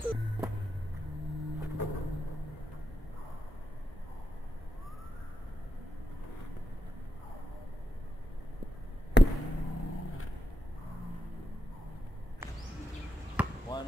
One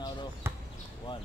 out of one.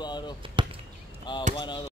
Out of uh, one out of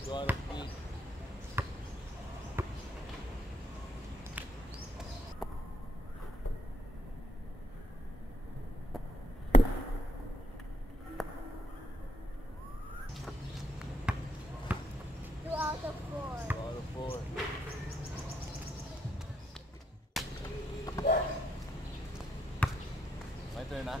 对呢。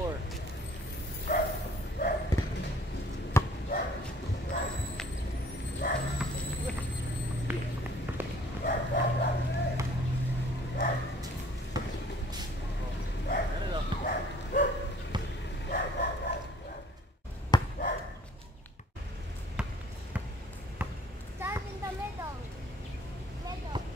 four.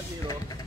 Five zero.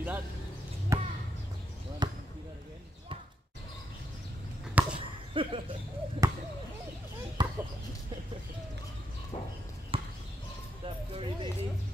See that? See that Steph Curry, baby.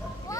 Why?